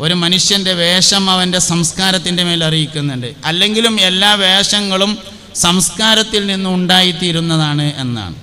ഒരു മനുഷ്യന്റെ വേഷം അവന്റെ സംസ്കാരത്തിന്റെ മേൽ അറിയിക്കുന്നുണ്ട്. അല്ലെങ്കിലും എല്ലാ വേഷങ്ങളും സംസ്കാരത്തിൽ നിന്ന് ഉണ്ടായിത്തീരുന്നതാണ് എന്നാണ്.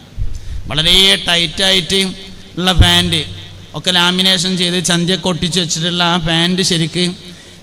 വളരെ ടൈറ്റായിട്ട് ഉള്ള പാന്റ് ഒക്കെ ലാമിനേഷൻ ചെയ്ത് ചന്തിയൊക്കെ ഒട്ടിച്ച് വെച്ചിട്ടുള്ള ആ പാന്റ് ശരിക്ക്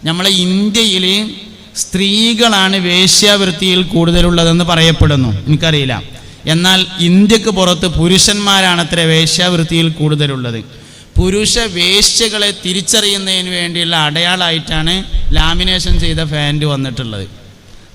നമ്മളെ ഇന്ത്യയിൽ സ്ത്രീകളാണ് വേശ്യാവൃത്തിയിൽ കൂടുതലുള്ളതെന്ന് പറയപ്പെടുന്നു. എനിക്കറിയില്ല. എന്നാൽ ഇന്ത്യയ്ക്ക് പുറത്ത് പുരുഷന്മാരാണ് അത്ര വേശ്യാവൃത്തിയിൽ കൂടുതലുള്ളത്. പുരുഷ വേശ്യകളെ തിരിച്ചറിയുന്നതിന് വേണ്ടിയുള്ള അടയാളമായിട്ടാണ് ലാമിനേഷൻ ചെയ്ത ഫാന്റ് വന്നിട്ടുള്ളത്.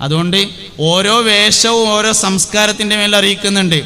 അതുകൊണ്ട് ഓരോ വേഷവും ഓരോ സംസ്കാരത്തിന്റെ മേലെ അറിയിക്കുന്നുണ്ട്.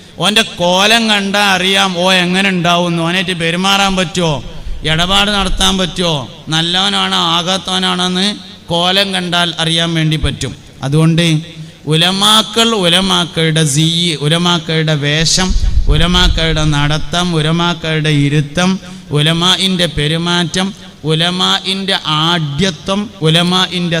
ഓന്റെ കോലം കണ്ടാൽ അറിയാം ഓ എങ്ങനെ ഉണ്ടാവുന്നു? ഓനായിട്ട് പെരുമാറാൻ പറ്റുമോ? ഇടപാട് നടത്താൻ പറ്റുമോ? നല്ലവനാണോ ആകാത്തവനാണെന്ന് കോലം കണ്ടാൽ അറിയാൻ വേണ്ടി പറ്റും. അതുകൊണ്ട് ഉലമാക്കൾ ഉലമാക്കളുടെ സീ ഉലമാക്കളുടെ വേഷം ഉലമാക്കളുടെ നടത്തം ഉലമാക്കളുടെ ഇരുത്തം ഉലമായിന്റെ പെരുമാറ്റം ഉലമായിന്റെ ആഢ്യത്വം ഉലമായിന്റെ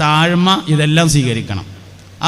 താഴ്മ ഇതെല്ലാം സ്വീകരിക്കണം.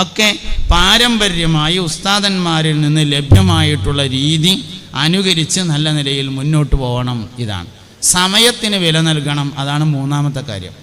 ഒക്കെ പാരമ്പര്യമായി ഉസ്താദന്മാരിൽ നിന്ന് ലഭ്യമായിട്ടുള്ള രീതി അനുകരിച്ച് നല്ല നിലയിൽ മുന്നോട്ട് പോകണം ഇതാണ്. സമയത്തിന് വില നൽകണം അതാണ് മൂന്നാമത്തെ കാര്യം.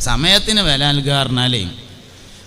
സമയത്തിന് വില നൽകുക പറഞ്ഞാലേ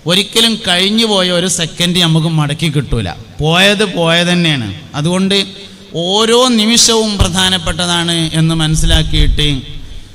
ഒരിക്കലും കഴിഞ്ഞു പോയ ഒരു സെക്കൻഡ് നമുക്ക് മടക്കി കിട്ടൂല. പോയത് പോയത് തന്നെയാണ്. അതുകൊണ്ട് ഓരോ നിമിഷവും പ്രധാനപ്പെട്ടതാണ് എന്ന് മനസ്സിലാക്കിയിട്ട്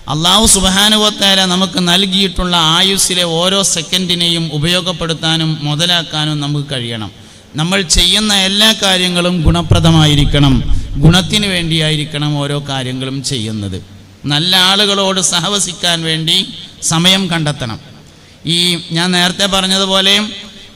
അള്ളാഹു സുബാനുവത്തേല നമുക്ക് നൽകിയിട്ടുള്ള ആയുസ്സിലെ ഓരോ സെക്കൻഡിനെയും ഉപയോഗപ്പെടുത്താനും മുതലാക്കാനും നമുക്ക് കഴിയണം. നമ്മൾ ചെയ്യുന്ന എല്ലാ കാര്യങ്ങളും ഗുണപ്രദമായിരിക്കണം. ഗുണത്തിന് വേണ്ടിയായിരിക്കണം ഓരോ കാര്യങ്ങളും ചെയ്യുന്നത്. നല്ല ആളുകളോട് സഹവസിക്കാൻ വേണ്ടി സമയം കണ്ടെത്തണം. ഈ ഞാൻ നേരത്തെ പറഞ്ഞതുപോലെ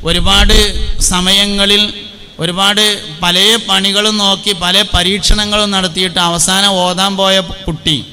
ഒരുപാട് സമയങ്ങളിൽ ഒരുപാട് പല പണികളും നോക്കി പല പരീക്ഷണങ്ങളും നടത്തിയിട്ട് അവസാനം ഓതാൻ പോയ കുട്ടി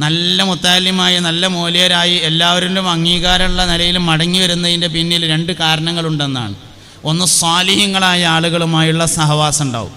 നല്ല മുത്താലിമായി നല്ല മൂല്യരായി എല്ലാവരിലും അംഗീകാരമുള്ള നിലയിൽ മടങ്ങി വരുന്നതിന്റെ പിന്നിൽ രണ്ട് കാരണങ്ങളുണ്ടെന്നാണ്. ഒന്ന് സ്വാലിഹ്യങ്ങളായ ആളുകളുമായുള്ള സഹവാസം ഉണ്ടാവും.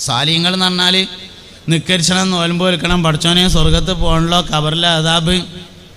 സ്വാലിഹ്യങ്ങൾ എന്ന് പറഞ്ഞാൽ നിക്കരിച്ചണം നോൽമ്പ് വിൽക്കണം പഠിച്ചോനെ സ്വർഗത്ത് പോകണല്ലോ കബറിലെ അതാബ്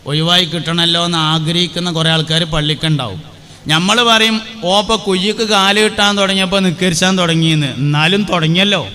ഒഴിവായി കിട്ടണമല്ലോ എന്ന് ആഗ്രഹിക്കുന്ന കുറേ ആൾക്കാർ പള്ളിക്കുണ്ടാവും. നമ്മൾ പറയും ഓപ്പ കുയ്യക്ക് കാൽ കിട്ടാൻ തുടങ്ങിയപ്പോൾ നിക്കരിച്ചാൻ തുടങ്ങിയെന്ന്. എന്നാലും തുടങ്ങിയല്ലോ.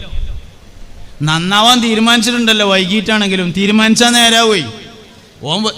നന്നാവാൻ തീരുമാനിച്ചിട്ടുണ്ടല്ലോ വൈകിട്ടാണെങ്കിലും. തീരുമാനിച്ചാൽ നേരാ പോയി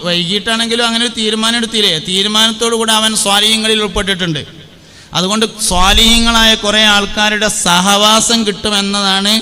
വൈകിട്ടാണെങ്കിലും അങ്ങനെ ഒരു തീരുമാനം എടുത്തില്ലേ? തീരുമാനത്തോടു കൂടെ അവൻ സ്വാലിഹ്യങ്ങളിൽ ഉൾപ്പെട്ടിട്ടുണ്ട്. അതുകൊണ്ട് സ്വാലിഹ്യങ്ങളായ കുറേ ആൾക്കാരുടെ സഹവാസം കിട്ടുമെന്നതാണ്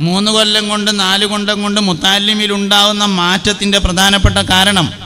മൂന്ന് കൊല്ലം കൊണ്ട് നാല് കൊല്ലം കൊണ്ട് മുത്താലിമിൽ ഉണ്ടാകുന്ന മാറ്റത്തിന്റെ പ്രധാനപ്പെട്ട കാരണം.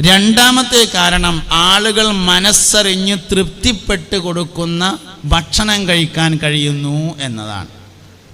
രണ്ടാമത്തെ കാരണം ആളുകൾ മനസ്സറിഞ്ഞ് തൃപ്തിപ്പെട്ട് കൊടുക്കുന്ന ഭക്ഷണം കഴിക്കാൻ കഴിയുന്നു എന്നതാണ്.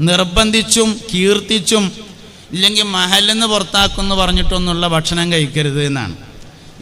നിർബന്ധിച്ചും കീർത്തിച്ചും ഇല്ലെങ്കിൽ മഹലെന്ന് പുറത്താക്കുമെന്ന് പറഞ്ഞിട്ടൊന്നുള്ള ഭക്ഷണം കഴിക്കരുത് എന്നാണ്.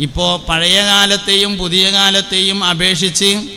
ഇപ്പോൾ പഴയ കാലത്തെയും പുതിയ കാലത്തെയും അപേക്ഷിച്ച്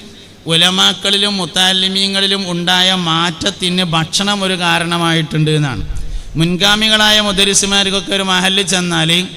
ഉലമാക്കളിലും മുത്താലിമീങ്ങളിലും ഉണ്ടായ മാറ്റത്തിന് ഭക്ഷണം ഒരു കാരണമായിട്ടുണ്ട് എന്നാണ്. മുൻഗാമികളായ മുദരിസുമാർക്കൊക്കെ ഒരു മഹലിൽ ചെന്നാൽ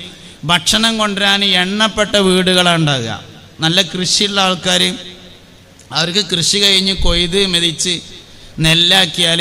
ഭക്ഷണം കൊണ്ടുവരാൻ എണ്ണപ്പെട്ട വീടുകളാണ് ഉണ്ടാകുക നല്ല കൃഷിയുള്ള ആൾക്കാർ അവർക്ക് കൃഷി കഴിഞ്ഞ് കൊയ്ത് മെതിച്ച് നെല്ലാക്കിയാൽ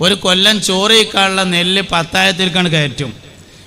ഒരു കൊല്ലം ചോറയിക്കാനുള്ള നെല്ല് പത്തായത്തിലേക്കാണ് കയറ്റും.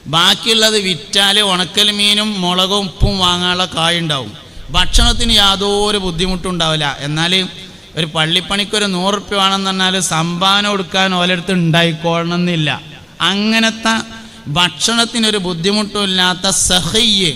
ബാക്കിയുള്ളത് വിറ്റാൽ ഉണക്കൽ മീനും മുളകും ഉപ്പും വാങ്ങാനുള്ള കായുണ്ടാവും ഭക്ഷണത്തിന് യാതൊരു ബുദ്ധിമുട്ടും ഉണ്ടാവില്ല. എന്നാൽ ഒരു പള്ളിപ്പണിക്ക് ഒരു നൂറ് റുപ്യ വേണമെന്ന് പറഞ്ഞാൽ സംഭാവന കൊടുക്കാൻ ഓലടുത്ത് ഉണ്ടായിക്കോളണമെന്നില്ല. അങ്ങനത്തെ ഭക്ഷണത്തിനൊരു ബുദ്ധിമുട്ടുമില്ലാത്ത സഹയ്യ്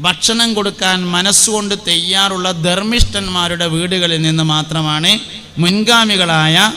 ഭക്ഷണം കൊടുക്കാൻ മനസ്സുകൊണ്ട് തയ്യാറുള്ള ധർമ്മിഷ്ഠന്മാരുടെ വീടുകളിൽ നിന്ന് മാത്രമാണ് മുൻഗാമികളായ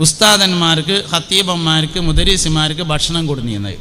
ഉസ്താദന്മാർക്ക് ഹത്തീബന്മാർക്ക് മുദരീസിമാർക്ക് ഭക്ഷണം കൊടുത്തിരുന്നത്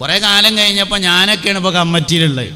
കുറേ കാലം കഴിഞ്ഞപ്പോൾ ഞാനൊക്കെയാണ് ഇപ്പോൾ കമ്മറ്റിയിലുള്ളത്.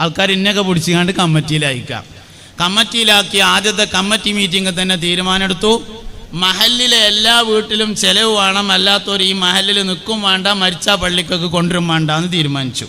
ആൾക്കാർ ഇന്നൊക്കെ പിടിച്ചുകൊണ്ട് കമ്മറ്റിയിലയക്കാം കമ്മറ്റിയിലാക്കി ആദ്യത്തെ കമ്മറ്റി മീറ്റിംഗ് തന്നെ തീരുമാനമെടുത്തു. മഹലിലെ എല്ലാ വീട്ടിലും ചെലവ് വേണം അല്ലാത്തവർ ഈ മഹലിൽ നിൽക്കും വേണ്ട മരിച്ച പള്ളിക്കൊക്കെ കൊണ്ടുവരും വേണ്ട എന്ന് തീരുമാനിച്ചു.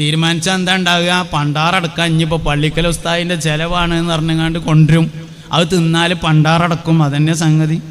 തീരുമാനിച്ചാൽ എന്താ ഉണ്ടാവുക? പണ്ടാറടക്കാൻ ഇനിയിപ്പോൾ പള്ളിക്കൽ ഉസ്താദിന്റെ ചിലവാണ് എന്ന് പറഞ്ഞങ്ങാണ്ട് കൊണ്ടുവരും. അത് തിന്നാൽ പണ്ടാറടക്കും. അതന്നെ സംഗതി.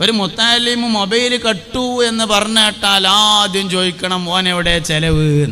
ഒരു മുത്താലിമ് മൊബൈൽ കട്ടു എന്ന് പറഞ്ഞേട്ടാൽ ആദ്യം ചോദിക്കണം മോൻ എവിടെ? ചിലവ്.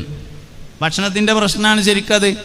ഭക്ഷണത്തിന്റെ പ്രശ്നമാണ് ശരിക്കത്.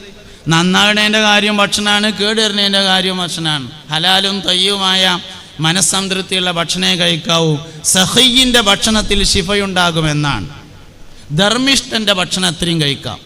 നന്നാകണേന്റെ കാര്യം ഭക്ഷണമാണ് കേടുവരണേന്റെ കാര്യം ഭക്ഷണമാണ്. ഹലാലും തയ്യുമായ മനസ്സംതൃപ്തിയുള്ള ഭക്ഷണേ കഴിക്കാവൂ. സഹയ്യിന്റെ ഭക്ഷണത്തിൽ ശിഫയുണ്ടാകുമെന്നാണ്. ധർമ്മിഷ്ഠന്റെ ഭക്ഷണം അത്രയും കഴിക്കാം.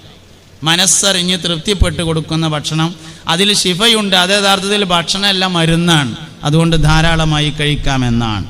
മനസ്സറിഞ്ഞ് തൃപ്തിപ്പെട്ട് കൊടുക്കുന്ന ഭക്ഷണം അതിൽ ശിഫയുണ്ട് അത് യഥാർത്ഥത്തിൽ ഭക്ഷണമല്ല മരുന്നാണ്. അതുകൊണ്ട് ധാരാളമായി കഴിക്കാമെന്നാണ്.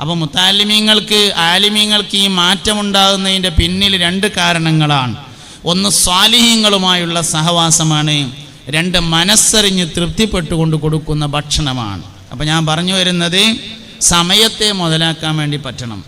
അപ്പോൾ മുത്താലിമീങ്ങൾക്ക് ആലിമീങ്ങൾക്ക് ഈ മാറ്റമുണ്ടാകുന്നതിന്റെ പിന്നിൽ രണ്ട് കാരണങ്ങളാണ്. ഒന്ന് സ്വാലിഹീങ്ങളുമായുള്ള സഹവാസമാണ്. രണ്ട് മനസ്സറിഞ്ഞ് തൃപ്തിപ്പെട്ടുകൊണ്ട് കൊടുക്കുന്ന ഭക്ഷണമാണ്. അപ്പോൾ ഞാൻ പറഞ്ഞു വരുന്നത് സമയത്തെ മുതലാക്കാൻ വേണ്ടി പറ്റണം.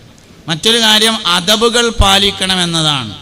മറ്റൊരു കാര്യം അതബുകൾ പാലിക്കണം എന്നതാണ്.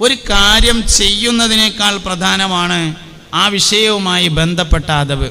ഒരു കാര്യം ചെയ്യുന്നതിനേക്കാൾ പ്രധാനമാണ് ആ വിഷയവുമായി ബന്ധപ്പെട്ട അതബ്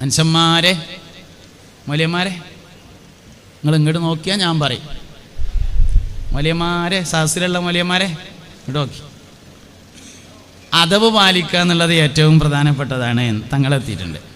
മനുഷ്യന്മാരെ മൂല്യന്മാരെ നിങ്ങൾ ഇങ്ങോട്ട് നോക്കിയാൽ ഞാൻ പറയും. മൂല്യന്മാരെ സഹസിലുള്ള മൂല്യന്മാരെ ഇങ്ങോട്ട് നോക്കി. അതവ് പാലിക്കുക എന്നുള്ളത് ഏറ്റവും പ്രധാനപ്പെട്ടതാണ് തങ്ങളെത്തിയിട്ടുണ്ട്.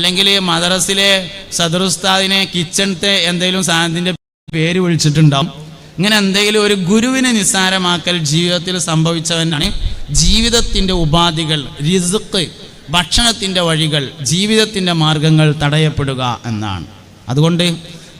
അല്ലെങ്കിൽ മദ്രസിലെ സദറുസ്താദിനെ കിച്ചണത്തെ എന്തെങ്കിലും സാധനത്തിന്റെ പേര് വിളിച്ചിട്ടുണ്ടാവും. ഇങ്ങനെ എന്തെങ്കിലും ഒരു ഗുരുവിനെ നിസ്സാരമാക്കൽ ജീവിതത്തിൽ സംഭവിച്ചവനാണ് ജീവിതത്തിന്റെ ഉപാധികൾ റിസുക്ക് ഭക്ഷണത്തിന്റെ വഴികൾ ജീവിതത്തിന്റെ മാർഗങ്ങൾ തടയപ്പെടുക എന്നാണ്. അതുകൊണ്ട്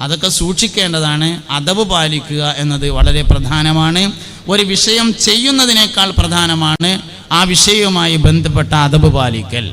അതൊക്കെ സൂക്ഷിക്കേണ്ടതാണ് അതവ് പാലിക്കുക എന്നത് വളരെ പ്രധാനമാണ്. ഒരു വിഷയം ചെയ്യുന്നതിനേക്കാൾ പ്രധാനമാണ് ആ വിഷയവുമായി ബന്ധപ്പെട്ട അതവ് പാലിക്കൽ.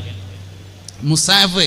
മുസാഫ്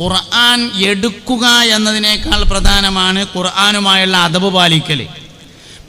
ഖുർആൻ എടുക്കുക എന്നതിനേക്കാൾ പ്രധാനമാണ് ഖുർആനുമായുള്ള അദബ് പാലിക്കൽ.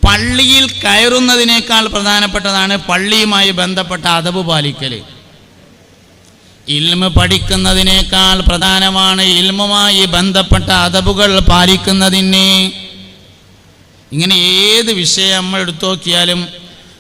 പള്ളിയിൽ കയറുന്നതിനേക്കാൾ പ്രധാനപ്പെട്ടതാണ് പള്ളിയുമായി ബന്ധപ്പെട്ട അദബ് പാലിക്കൽ. ഇൽമ പഠിക്കുന്നതിനേക്കാൾ പ്രധാനമാണ് ഇൽമുമായി ബന്ധപ്പെട്ട അദബുകൾ പാലിക്കുന്നതിന്. ഇങ്ങനെ ഏത് വിഷയം നമ്മൾ എടുത്തു നോക്കിയാലും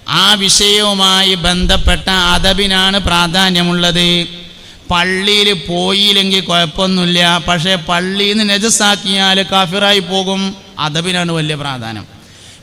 ആ വിഷയവുമായി ബന്ധപ്പെട്ട അതബിനാണ് പ്രാധാന്യമുള്ളത്. പള്ളിയിൽ പോയില്ലെങ്കിൽ കുഴപ്പമൊന്നുമില്ല. പക്ഷേ പള്ളിയിൽ നിന്ന് നജസാക്കിയാൽ കാഫിറായി പോകും. അതബിനാണ് വലിയ പ്രാധാന്യം.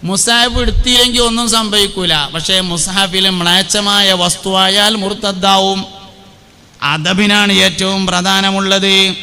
മുസാഹിബ് എടുത്തില്ലെങ്കിൽ ഒന്നും സംഭവിക്കൂല. പക്ഷേ മുസാഹിബിൽ മ്ലേച്ഛമായ വസ്തുവായാൽ മുർത്തദ്ദാവും. അതബിനാണ് ഏറ്റവും പ്രധാനമുള്ളത്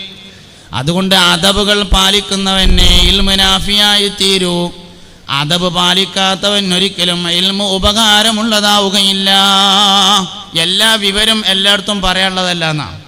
അതുകൊണ്ട് അതബുകൾ പാലിക്കുന്നവനെ ഇൽമുനാഫിയായി തീരൂ. അതബ് പാലിക്കാത്തവൻ ഒരിക്കലും ഇൽമു ഉപകാരമുള്ളതാവുകയില്ല. എല്ലാ വിവരം എല്ലായിടത്തും പറയാനുള്ളതല്ല എന്നാ?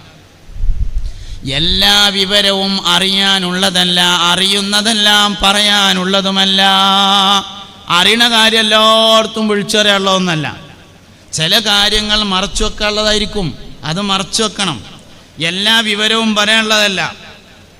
എല്ലാ വിവരവും അറിയാനുള്ളതല്ല അറിയുന്നതെല്ലാം പറയാനുള്ളതുമല്ല. അറിയണ കാര്യം എല്ലായിടത്തും വിളിച്ചറിയാനുള്ള ഒന്നല്ല ചില കാര്യങ്ങൾ മറച്ചു വെക്കാനുള്ളതായിരിക്കും. അത് മറച്ചു വെക്കണം. എല്ലാ വിവരവും പറയാനുള്ളതല്ല.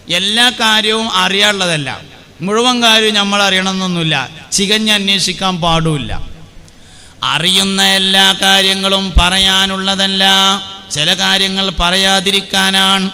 എല്ലാ കാര്യവും അറിയാനുള്ളതല്ല. മുഴുവൻ കാര്യം നമ്മൾ അറിയണമെന്നൊന്നുമില്ല. ചികഞ്ഞ് അന്വേഷിക്കാൻ പാടുമില്ല. അറിയുന്ന എല്ലാ കാര്യങ്ങളും പറയാനുള്ളതല്ല. ചില കാര്യങ്ങൾ പറയാതിരിക്കാനാണ്.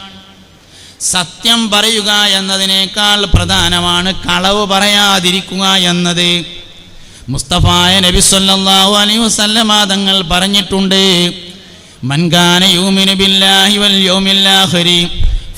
സത്യം പറയുക എന്നതിനേക്കാൾ പ്രധാനമാണ് കളവ് പറയാതിരിക്കുക എന്നത്. മുസ്തഫായ നബി സല്ലല്ലാഹു അലൈഹി വസല്ലമ തങ്ങൾ പറഞ്ഞിട്ടുണ്ട്. മൻകാന യൂമിനു ബില്ലാഹി വൽ യൗമിൽ ആഖിരി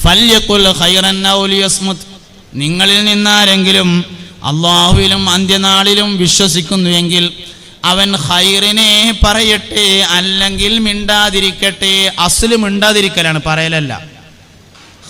ഫല്യഖുൽ ഖൈറൻ ഔ ലിയസ്മുത് നിങ്ങളിൽ നിന്നാരെങ്കിലും അള്ളാഹുവിലും അന്ത്യനാളിലും വിശ്വസിക്കുന്നുവെങ്കിൽ അവൻ ഹൈറിനെ പറയട്ടെ അല്ലെങ്കിൽ മിണ്ടാതിരിക്കട്ടെ അസ്ല് മിണ്ടാതിരിക്കലാണ് പറയലല്ല.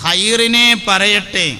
ഹൈറിനെ പറയട്ടെ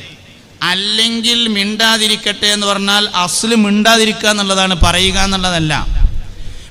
അല്ലെങ്കിൽ മിണ്ടാതിരിക്കട്ടെ എന്ന് പറഞ്ഞാൽ അസ്ല് മിണ്ടാതിരിക്കുക എന്നുള്ളതാണ് പറയുക എന്നുള്ളതല്ല.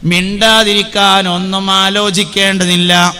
മിണ്ടാതിരിക്കാൻ ഒന്നും ആലോചിക്കേണ്ടതില്ല.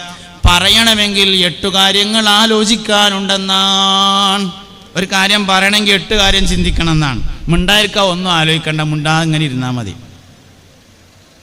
പറയണമെങ്കിൽ എട്ടു കാര്യങ്ങൾ ആലോചിക്കാനുണ്ടെന്നാണ് ഒരു കാര്യം പറയണമെങ്കിൽ എട്ട് കാര്യം ചിന്തിക്കണം എന്നാണ്. മിണ്ടായിരിക്കാൻ ഒന്നും ആലോചിക്കണ്ട മുണ്ടാ ഇങ്ങനെ ഇരുന്നാൽ മതി.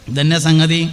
ഇതന്നെ സംഗതി?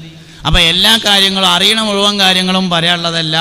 അപ്പം എല്ലാ കാര്യങ്ങളും അറിയണ മുഴുവൻ കാര്യങ്ങളും പറയാനുള്ളതല്ല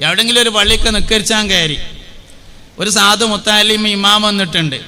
എവിടെങ്കിലും ഒരു പള്ളിക്ക് നിക്കരിച്ചാൻ കയറി. ഒരു സാധു മുത്താലിം ഇമാം വന്നിട്ടുണ്ട്.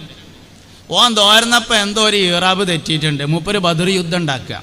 ഓൻ തോരുന്നപ്പോൾ എന്തോ ഒരു ഇറാബ് തെറ്റിയിട്ടുണ്ട്. മൂപ്പര് ബദർ യുദ്ധം ഉണ്ടാക്കുക.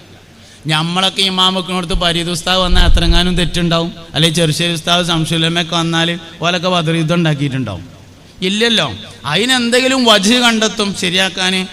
നമ്മളൊക്കെ ഇമാമക്കിനടുത്ത് പരീത് ഉസ്താവ് വന്നാൽ എത്രങ്ങാനും തെറ്റുണ്ടാവും. അല്ലെങ്കിൽ ചെറുശ്ശേരി ഉസ്താവ് സംശുലമൊക്കെ വന്നാൽ ഓലൊക്കെ ബദർ യുദ്ധം ഉണ്ടാക്കിയിട്ടുണ്ടാവും. ഇല്ലല്ലോ. അതിനെന്തെങ്കിലും വജ് കണ്ടെത്തും. ശരിയാക്കാൻ.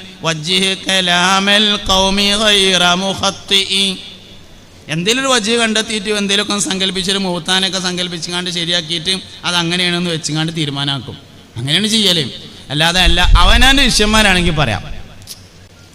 എന്തെങ്കിലും ഒരു വജ് കണ്ടെത്തിയിട്ട് എന്തെങ്കിലുമൊക്കെ സങ്കല്പിച്ചൊരു മുഹത്താനൊക്കെ സങ്കല്പിച്ചുകൊണ്ട് ശരിയാക്കിയിട്ട് അത് അങ്ങനെയാണെന്ന് വെച്ചുകൊണ്ട് തീരുമാനമാക്കും അങ്ങനെയാണ് ചെയ്യലേ. അല്ലാതെ അല്ല അവനാന്റെ ശിഷ്യന്മാരാണെങ്കിൽ പറയാം.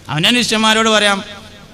അവനാന്റെ ശിഷ്യന്മാരോട് പറയാം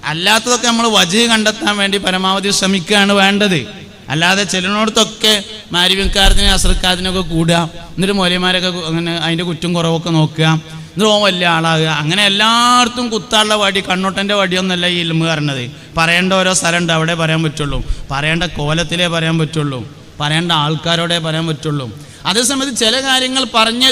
അല്ലാത്തതൊക്കെ നമ്മൾ വജ് കണ്ടെത്താൻ വേണ്ടി പരമാവധി ശ്രമിക്കുകയാണ് വേണ്ടത്. അല്ലാതെ ചെല്ലിനോടത്തൊക്കെ മാരിവിക്കാരത്തിനെ അസർക്കാരത്തിനൊക്കെ കൂടുക. എന്നിട്ട് മൊലയന്മാരൊക്കെ അങ്ങനെ അതിന്റെ കുറ്റും കുറവൊക്കെ നോക്കുക. എന്നിട്ട് ഓൻ വലിയ ആളാകുക. അങ്ങനെ എല്ലായിടത്തും കുത്താനുള്ള വടി കണ്ണോട്ടന്റെ വടിയൊന്നല്ല ഈ ഇൽമ പറഞ്ഞത്. പറയേണ്ട ഓരോ സ്ഥലമുണ്ട് അവിടെ പറയാൻ പറ്റുള്ളൂ. പറയേണ്ട കോലത്തിലേ പറയാൻ പറ്റുള്ളൂ. പറയേണ്ട ആൾക്കാരോടെ പറയാൻ പറ്റുള്ളൂ. അതേസമയത്ത് ചില കാര്യങ്ങൾ പറഞ്ഞേ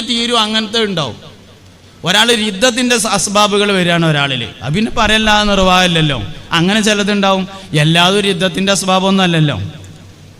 തീരും അങ്ങനത്തെ ഉണ്ടാവും. ഒരാൾ യുദ്ധത്തിന്റെ അസ്ബാബുകൾ വരികയാണ് ഒരാളിൽ അത് പിന്നെ പറയല്ലാതെ നിർവാഹമില്ലല്ലോ. അങ്ങനെ ചിലതുണ്ടാവും എല്ലാതും യുദ്ധത്തിന്റെ അസ്ബാബൊന്നും അല്ലല്ലോ.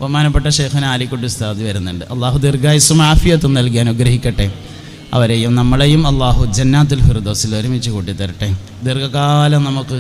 ബഹുമാനപ്പെട്ട ഷേഖൻ ആലിക്കുട്ടി ഉസ്താദ് വരുന്നുണ്ട്. അള്ളാഹു ദീർഘായുസും ആഫിയത്തും നൽകി അനുഗ്രഹിക്കട്ടെ. അവരെയും നമ്മളെയും അള്ളാഹു ജന്നാത്തുൽ ഫിർദോസിൽ ഒരുമിച്ച് കൂട്ടിത്തരട്ടെ. ദീർഘകാലം നമുക്ക്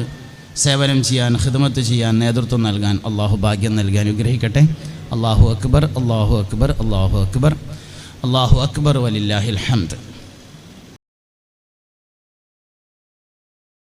സേവനം ചെയ്യാൻ ഹിദമത്ത് ചെയ്യാൻ നേതൃത്വം നൽകാൻ അള്ളാഹു ഭാഗ്യം നൽകി അനുഗ്രഹിക്കട്ടെ. അള്ളാഹു അക്ബർ അള്ളാഹു അക്ബർ അള്ളാഹു അക്ബർ അള്ളാഹു അക്ബർ വലില്ലാഹിൽ ഹംദ്.